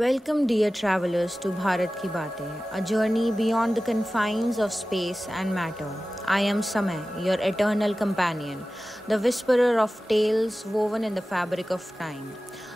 Welcome, dear travelers, to Bharat Ki Baatein, a journey beyond the confines of space and matter. I am Samay, your eternal companion, the whisperer of tales woven in the fabric of time.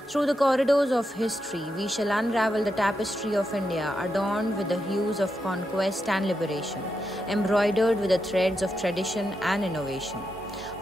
Through the corridors of history, we shall unravel the tapestry of India, adorned with the hues of conquest and liberation, embroidered with the threads of tradition and innovation.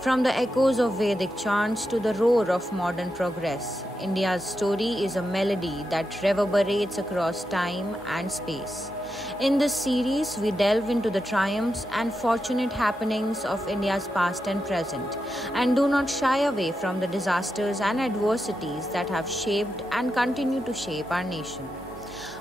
From the echoes of Vedic chants to the roar of modern progress, India's story is a melody that reverberates across time and space. In this series, we delve into the triumphs and fortunate happenings of India's past and present, and do not shy away from the disasters and adversities that have shaped and continue to shape our nation.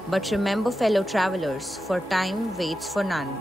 But remember, fellow travelers, for time waits for none.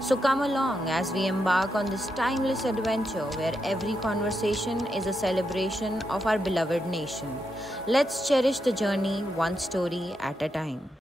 So come along as we embark on this timeless adventure where every conversation is a celebration of our beloved nation. Let's cherish the journey one story at a time.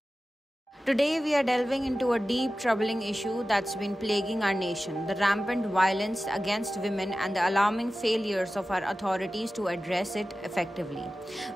Today, we are delving into a deep, troubling issue that's been plaguing our nation the rampant violence against women and the alarming failures of our authorities to address it effectively.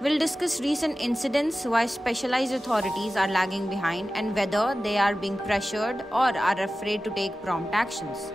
We'll discuss recent incidents, why specialized authorities are lagging behind, and whether they are being pressured or are afraid to take prompt actions.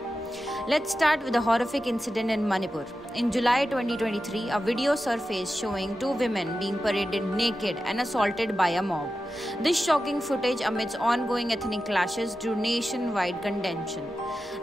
Let's start with a horrific incident in Manipur. In July 2023, a video surfaced showing two women being paraded naked and assaulted by a mob. This shocking footage amidst ongoing ethnic clashes drew nationwide contention.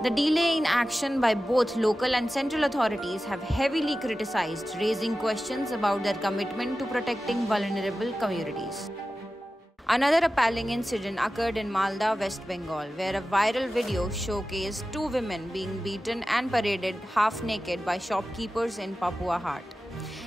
The delay in action by both local and central authorities have heavily criticized, raising questions about their commitment to protecting vulnerable communities. Another appalling incident occurred in Malda, West Bengal, where a viral video showcased two women being beaten and paraded half naked by shopkeepers in Pakua Hat.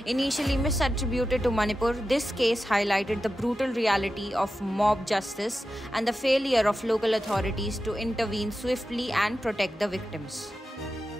Initially misattributed to Manipur, this case highlighted the brutal reality of mob justice and the failure of local authorities to intervene swiftly and protect the victims.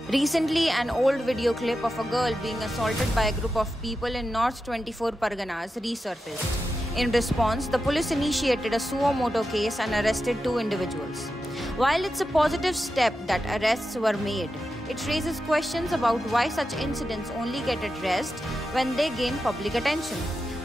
Recently, an old video clip of a girl being assaulted by a group of people in North 24 Parganas resurfaced. In response, the police initiated a suo motu case and arrested two individuals. While it's a positive step that arrests were made, it raises questions about why such incidents only get addressed when they gain public attention.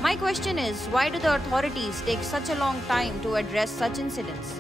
My question is why do the authorities take such a long time to address such incidents?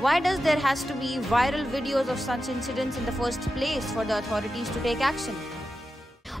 Why does there has to be viral videos of such incidents in the first place for the authorities to take action?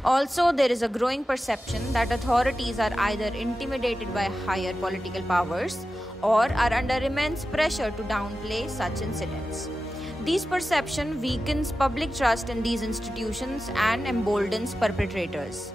Also, there is a growing perception that authorities are either intimidated by higher political powers or are under immense pressure to downplay such incidents. This perception weakens public trust in these institutions and emboldens perpetrators.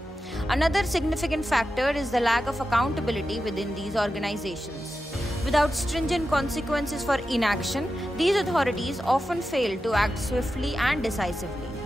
Another significant factor is the lack of accountability within these organizations. Without stringent consequences for inaction, these authorities often fail to act swiftly and decisively.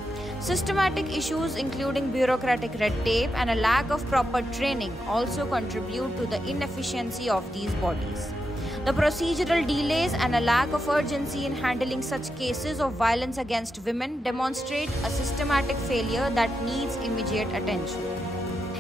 Systematic issues, including bureaucratic red tape and a lack of proper training, also contribute to the inefficiency of these bodies. The procedural delays and a lack of urgency in handling such cases of violence against women demonstrate a systematic failure that needs immediate attention.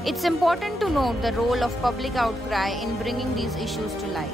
It's important to note the role of public outcry in bringing these issues to light.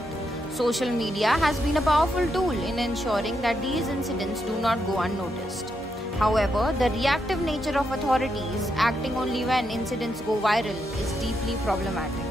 Social media has been a powerful tool in ensuring that these incidents do not go unnoticed. However, the reactive nature of authorities acting only when incidents go viral is deeply problematic.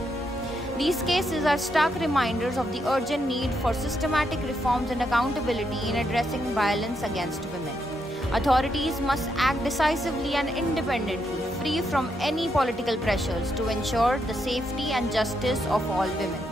These cases are stark reminders of the urgent need for systematic reforms and accountability in addressing violence against women. Authorities must act decisively and independently, free from any political pressures, to ensure the safety and justice of all women.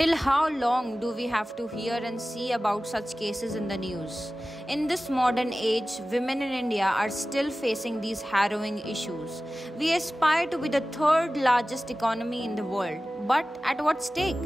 Till how long do we have to hear and see about such cases in the news? In this modern age, women in India are still facing these harrowing issues. We aspire to be the third largest economy in the world, but at what stake?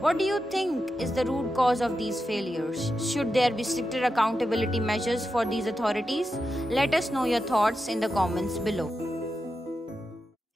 What do you think is the root cause of these failures? Should there be stricter accountability measures for these authorities? Let us know your thoughts in the comments below.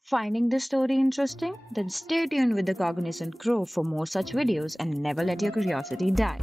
Finding this story interesting? Then stay tuned with the Cognizant Crow for more such videos and never let your curiosity die.